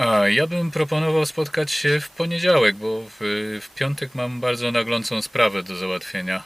A ja bym proponował spotkać się w poniedziałek, bo w, w piątek mam bardzo naglącą sprawę do załatwienia.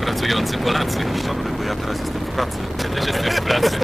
Pracujący Polacy. Dobry, bo ja teraz jestem w pracy. Ja też jestem w pracy.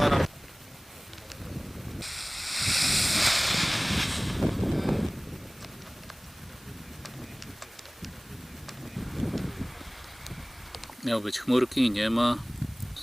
Miał być chmurki, nie ma.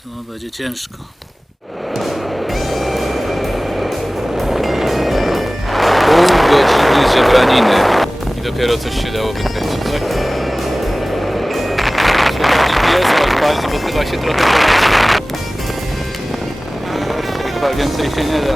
No, będzie ciężko. Godziny żebraniny i dopiero coś się dało wykręcić. Trzeba GPS odpalić, bo chyba się trochę polecimy. Chyba więcej się nie da.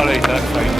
Ale i tak fajnie.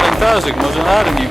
Cmentarzyk, może armii.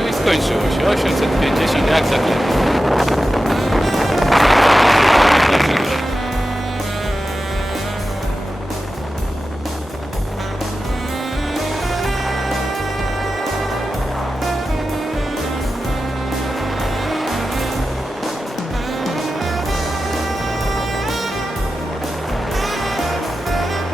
No i skończyło się. 850, jak za chwilę.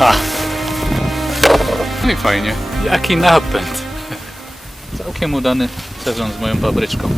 Ha! No i fajnie. Jaki napęd. Całkiem udany sezon z moją papryczką.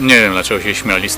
Nie wiem dlaczego się śmiali.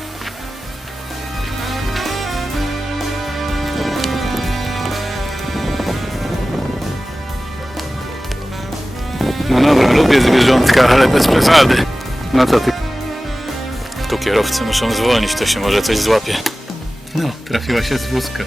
No dobra, lubię zwierzątka, ale bez przesady. No co ty? Tu kierowcy muszą zwolnić, to się może coś złapie. No, trafiła się z wózka.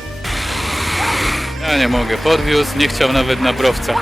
Ja nie mogę, podwiózł, nie chciał nawet na browca.